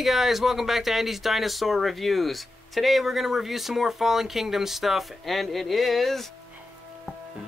Hey guys, welcome back to Andy's Dinosaur Reviews. Today we're going to review some more Fallen Kingdom stuff, and it is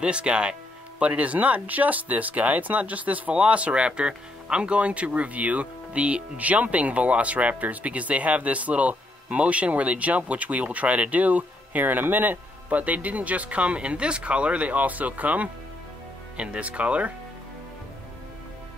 this guy. But it is not just this guy, it's not just this Velociraptor. I'm going to review the jumping Velociraptors because they have this little motion where they jump, which we will try to do here in a minute. But they didn't just come in this color, they also come in this color,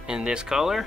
in this color,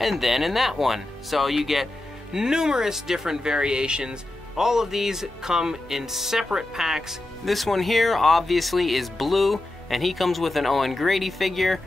and then in that one. So you get numerous different variations. All of these come in separate packs. This one here obviously is blue and he comes with an Owen Grady figure.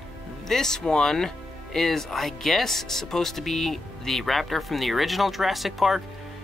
This one is, I guess, supposed to be the raptor from the original Jurassic Park.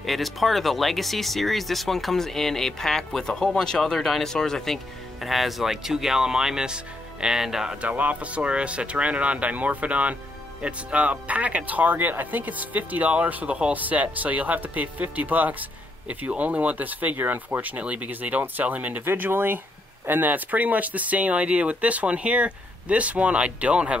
It is part of the Legacy series. This one comes in a pack with a whole bunch of other dinosaurs. I think it has like two Gallimimus and a Dilophosaurus, a Pteranodon, Dimorphodon, it's uh, a pack at Target. I think it's $50 for the whole set, so you'll have to pay 50 bucks if you only want this figure, unfortunately, because they don't sell him individually. And that's pretty much the same idea with this one here. This one, I don't have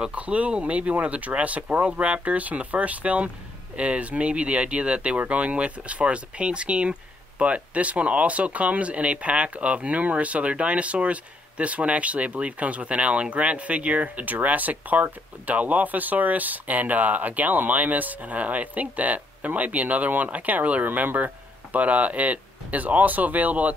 a clue. Maybe one of the Jurassic World Raptors from the first film is maybe the idea that they were going with as far as the paint scheme. But this one also comes in a pack of numerous other dinosaurs. This one actually, I believe, comes with an Alan Grant figure, a Jurassic Park Dilophosaurus, and uh, a Gallimimus, and I think that there might be another one. I can't really remember, but uh, it is also available at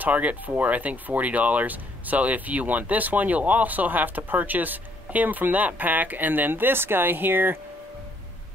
Target for, I think, $40. So if you want this one, you'll also have to purchase him from that pack, and then this guy here,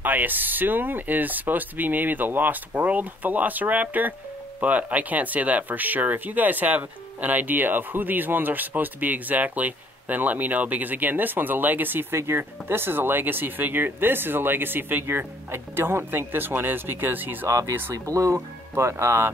I assume is supposed to be maybe the Lost World Velociraptor, but I can't say that for sure. If you guys have an idea of who these ones are supposed to be exactly, then let me know. Because again, this one's a legacy figure. This is a legacy figure. This is a legacy figure. I don't think this one is because he's obviously blue. But uh,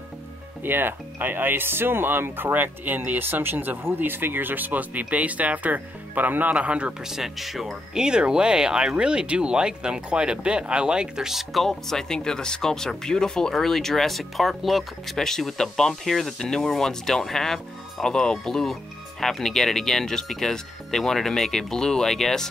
yeah, I, I assume I'm correct in the assumptions of who these figures are supposed to be based after but I'm not 100% sure. Either way, I really do like them quite a bit. I like their sculpts. I think that the sculpts are beautiful, early Jurassic Park look, especially with the bump here that the newer ones don't have, although Blue happened to get it again just because they wanted to make a blue, I guess.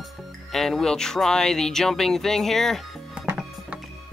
And we'll try the jumping thing here.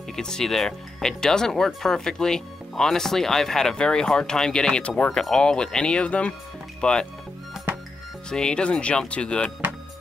You can see there. It doesn't work perfectly. Honestly, I've had a very hard time getting it to work at all with any of them, but See, he doesn't jump too good.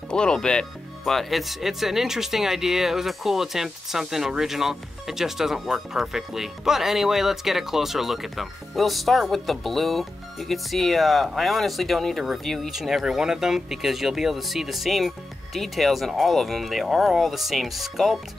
A little bit, but it's it's an interesting idea. It was a cool attempt at something original. It just doesn't work perfectly. But anyway, let's get a closer look at them. We'll start with the blue. You can see, uh, I honestly don't need to review each and every one of them because you'll be able to see the same details in all of them. They are all the same sculpt,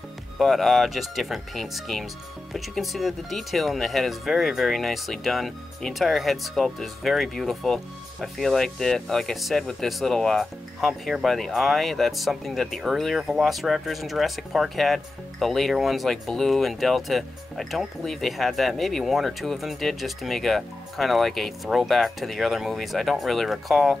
but uh, just different paint schemes. But you can see that the detail on the head is very, very nicely done. The entire head sculpt is very beautiful. I feel like that, like I said, with this little uh, hump here by the eye, that's something that the earlier Velociraptors in Jurassic Park had. The later ones like Blue and Delta, I don't believe they had that. Maybe one or two of them did just to make a kind of like a throwback to the other movies. I don't really recall,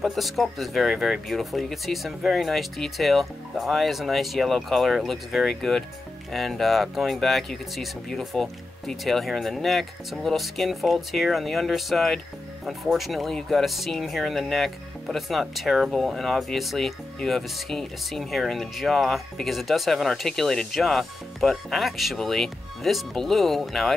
but the sculpt is very, very beautiful. You can see some very nice detail. The eye is a nice yellow color. It looks very good. And uh, going back, you can see some beautiful detail here in the neck. Some little skin folds here on the underside. Unfortunately, you've got a seam here in the neck, but it's not terrible, and obviously you have a, seam here in the jaw, because it does have an articulated jaw, but actually, this blue, now I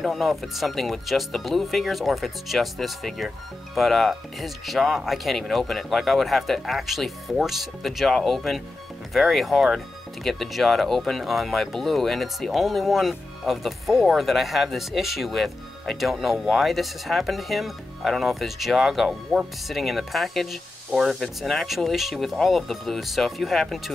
don't know if it's something with just the blue figures or if it's just this figure, but uh, his jaw, I can't even open it. Like, I would have to actually force the jaw open very hard to get the jaw to open on my blue, and it's the only one of the four that I have this issue with. I don't know why this has happened to him. I don't know if his jaw got warped sitting in the package or if it's an actual issue with all of the blues. So if you happen to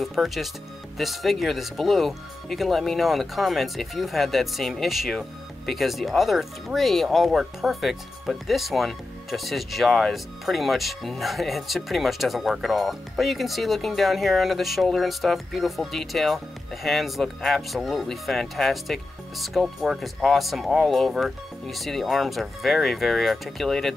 have purchased this figure, this blue, you can let me know in the comments if you've had that same issue because the other three all work perfect, but this one, just his jaw is pretty much, it pretty much doesn't work at all. But you can see looking down here under the shoulder and stuff, beautiful detail. The hands look absolutely fantastic. The sculpt work is awesome all over. You see the arms are very, very articulated.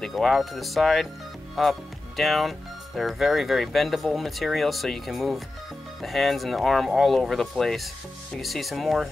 They go out to the side, up, down. They're very, very bendable material, so you can move the hands and the arm all over the place. You can see some more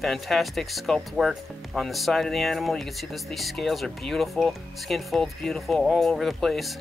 fantastic sculpt work on the side of the animal. You can see this, these scales are beautiful, skin folds beautiful all over the place.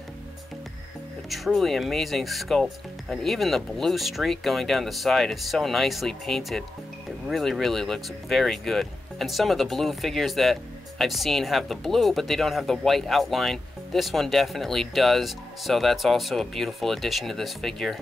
A truly amazing sculpt, and even the blue streak going down the side is so nicely painted It Really, really looks very good. And some of the blue figures that I've seen have the blue, but they don't have the white outline. This one definitely does, so that's also a beautiful addition to this figure.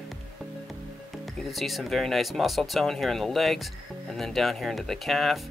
You can see some very nice muscle tone here in the legs, and then down here into the calf.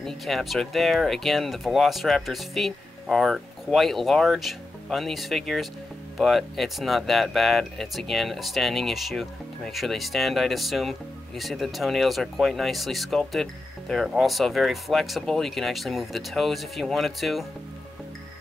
Kneecaps are there. Again, the Velociraptor's feet are quite large on these figures, but it's not that bad. It's again a standing issue to make sure they stand, I'd assume. You see the toenails are quite nicely sculpted. They're also very flexible. You can actually move the toes if you wanted to.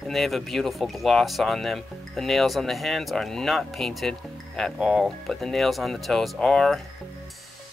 And they have a beautiful gloss on them. The nails on the hands are not painted at all, but the nails on the toes are.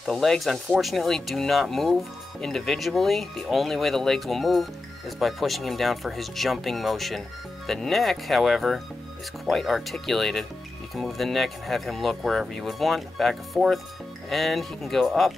The legs, unfortunately, do not move individually. The only way the legs will move is by pushing him down for his jumping motion. The neck, however, is quite articulated. You can move the neck and have him look wherever you would want, back and forth, and he can go up,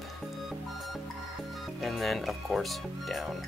and then, of course, down.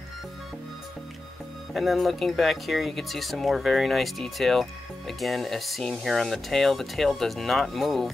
And then looking back here, you can see some more very nice detail. Again, a seam here on the tail. The tail does not move.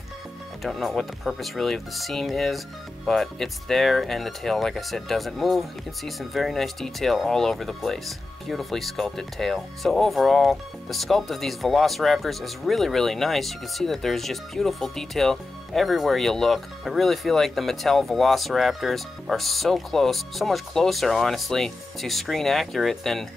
I don't know what the purpose really of the seam is, but it's there and the tail, like I said, doesn't move. You can see some very nice detail all over the place. Beautifully sculpted tail. So overall, the sculpt of these Velociraptors is really, really nice. You can see that there's just beautiful detail everywhere you look. I really feel like the Mattel Velociraptors are so close, so much closer, honestly, to screen accurate than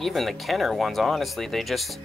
even the Kenner ones, honestly, they just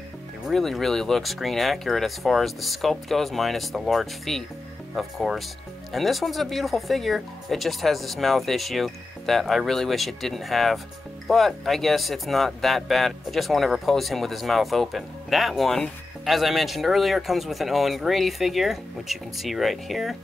really, really looks screen accurate as far as the sculpt goes, minus the large feet, of course. And this one's a beautiful figure. It just has this mouth issue that I really wish it didn't have. But I guess it's not that bad. I just won't ever pose him with his mouth open. That one, as I mentioned earlier, comes with an Owen Grady figure, which you can see right here.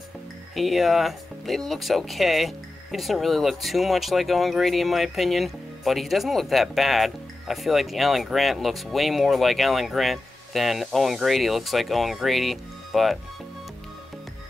He, uh, he looks okay. He doesn't really look too much like Owen Grady in my opinion, but he doesn't look that bad. I feel like the Alan Grant looks way more like Alan Grant than Owen Grady looks like Owen Grady, but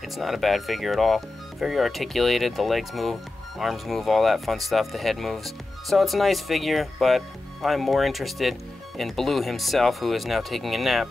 it's not a bad figure at all. Very articulated, the legs move, arms move, all that fun stuff, the head moves. So it's a nice figure, but I'm more interested in Blue himself, who is now taking a nap,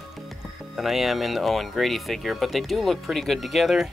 than I am in the Owen Grady figure, but they do look pretty good together.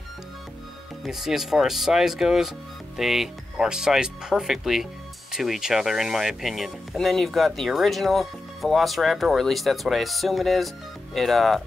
You can see as far as size goes, they are sized perfectly to each other, in my opinion. And then you've got the original Velociraptor, or at least that's what I assume it is. It uh,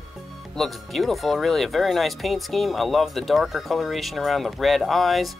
looks beautiful, really a very nice paint scheme. I love the darker coloration around the red eyes.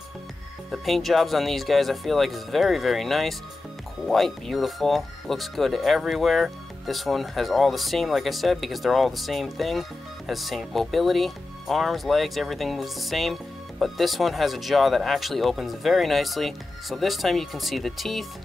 The paint jobs on these guys I feel like is very, very nice. Quite beautiful. Looks good everywhere. This one has all the same, like I said, because they're all the same thing. Has the same mobility, arms, legs, everything moves the same but this one has a jaw that actually opens very nicely. So this time you can see the teeth.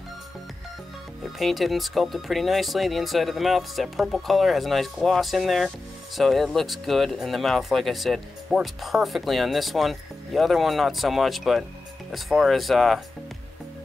They're painted and sculpted pretty nicely. The inside of the mouth is that purple color, has a nice gloss in there. So it looks good and the mouth, like I said, works perfectly on this one. The other one, not so much, but as far as uh,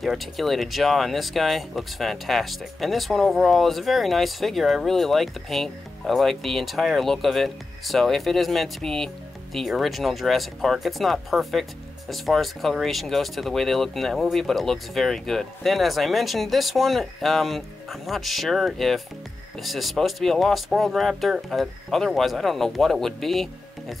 the articulated jaw on this guy, looks fantastic. And this one overall is a very nice figure. I really like the paint. I like the entire look of it. So if it is meant to be the original Jurassic Park. It's not perfect as far as the coloration goes to the way they looked in that movie, but it looks very good. Then, as I mentioned, this one, um, I'm not sure if this is supposed to be a Lost World Raptor. Uh, otherwise, I don't know what it would be. It's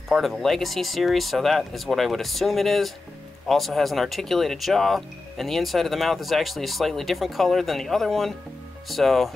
part of the Legacy series, so that is what I would assume it is. Also has an articulated jaw, and the inside of the mouth is actually a slightly different color than the other one. So,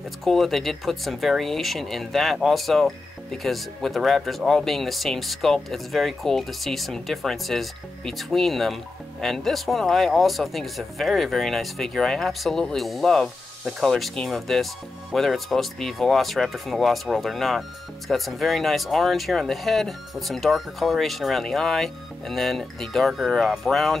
it's cool that they did put some variation in that. Also, because with the Raptors all being the same sculpt, it's very cool to see some differences between them. And this one I also think is a very, very nice figure. I absolutely love the color scheme of this, whether it's supposed to be Velociraptor from the Lost World or not. It's got some very nice orange here on the head with some darker coloration around the eye, and then the darker uh, brown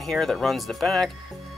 here that runs the back,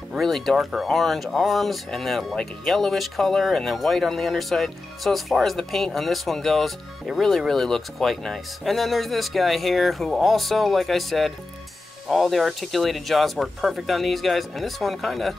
really darker orange arms and then like a yellowish color and then white on the underside. So as far as the paint on this one goes, it really, really looks quite nice. And then there's this guy here who also, like I said, all the articulated jaws work perfect on these guys. And this one kind of,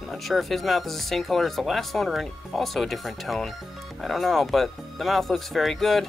I'm not sure if his mouth is the same color as the last one or also a different tone. I don't know, but the mouth looks very good.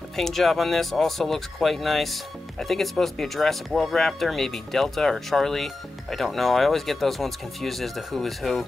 The paint job on this also looks quite nice. I think it's supposed to be a Jurassic World Raptor, maybe Delta or Charlie. I don't know. I always get those ones confused as to who is who.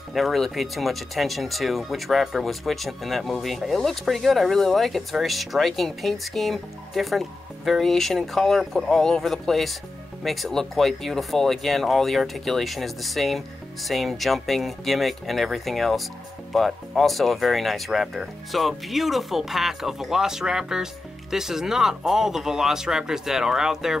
Never really paid too much attention to which Raptor was which in that movie. It looks pretty good. I really like it. It's very striking paint scheme. Different variation in color put all over the place. makes it look quite beautiful. Again, all the articulation is the same, same jumping gimmick and everything else, but also a very nice raptor. So a beautiful pack of Velociraptors. This is not all the Velociraptors that are out there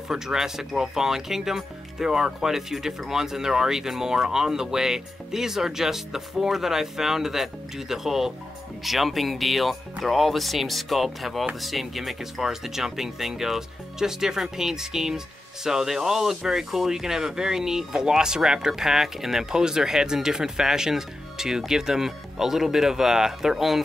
for Jurassic World Fallen Kingdom. There are quite a few different ones and there are even more on the way. These are just the four that I've found that do the whole jumping deal. They're all the same sculpt, have all the same gimmick as far as the jumping thing goes. Just different paint schemes. So they all look very cool. You can have a very neat Velociraptor pack and then pose their heads in different fashions to give them a little bit of uh, their own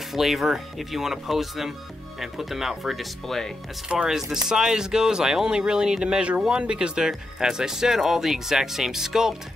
flavor if you want to pose them and put them out for display. As far as the size goes, I only really need to measure one because they're, as I said, all the exact same sculpt.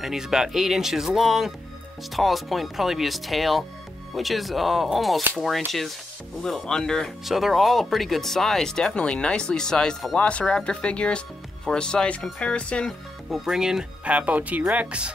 And he's about eight inches long. His tallest point probably be his tail, which is uh, almost four inches, a little under. So they're all a pretty good size, definitely nicely sized Velociraptor figures. For a size comparison, we'll bring in Papo T-Rex.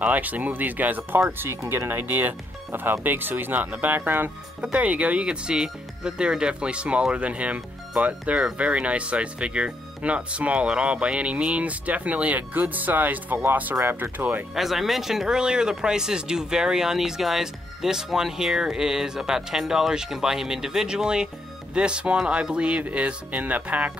I'll actually move these guys apart so you can get an idea of how big so he's not in the background. But there you go, you can see that they're definitely smaller than him, but they're a very nice sized figure. Not small at all by any means, definitely a good sized Velociraptor toy. As I mentioned earlier, the prices do vary on these guys. This one here is about $10, you can buy him individually. This one, I believe, is in the pack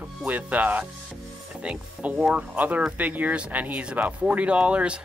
with, uh, I think, four other figures, and he's about $40.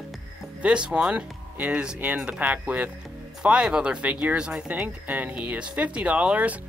This one is in the pack with five other figures, I think, and he is $50.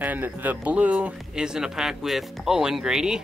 And the blue is in a pack with Owen Grady,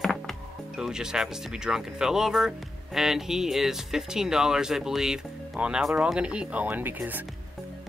who just happens to be drunk and fell over, and he is $15, I believe. Well, now they're all gonna eat Owen because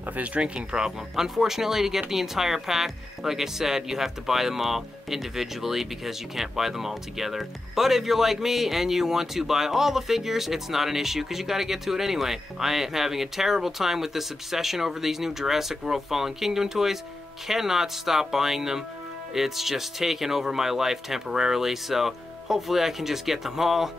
of his drinking problem. Unfortunately, to get the entire pack, like I said, you have to buy them all individually because you can't buy them all together. But if you're like me and you want to buy all the figures, it's not an issue because you got to get to it anyway. I am having a terrible time with this obsession over these new Jurassic World Fallen Kingdom toys. Cannot stop buying them. It's just taken over my life temporarily, so hopefully I can just get them all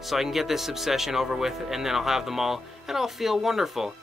so I can get this obsession over with and then I'll have them all and I'll feel wonderful.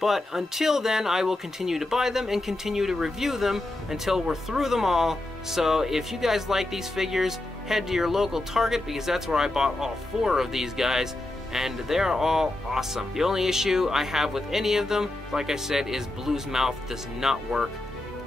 But until then, I will continue to buy them and continue to review them until we're through them all. So if you guys like these figures, head to your local Target because that's where I bought all four of these guys and they're all awesome. The only issue I have with any of them, like I said, is Blue's mouth does not work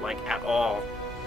like at all.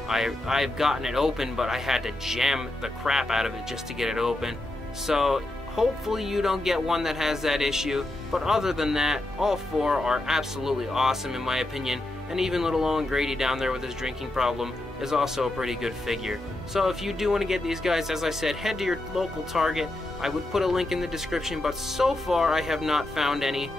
I, I've gotten it open, but I had to jam the crap out of it just to get it open. So Hopefully you don't get one that has that issue, but other than that, all four are absolutely awesome in my opinion, and even little Owen Grady down there with his drinking problem is also a pretty good figure. So if you do want to get these guys, as I said, head to your local Target. I would put a link in the description, but so far I have not found any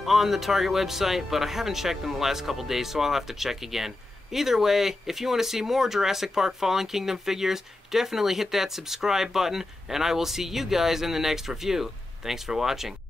on the Target website, but I haven't checked in the last couple days, so I'll have to check again. Either way, if you want to see more Jurassic Park Fallen Kingdom figures, definitely hit that subscribe button, and I will see you guys in the next review. Thanks for watching.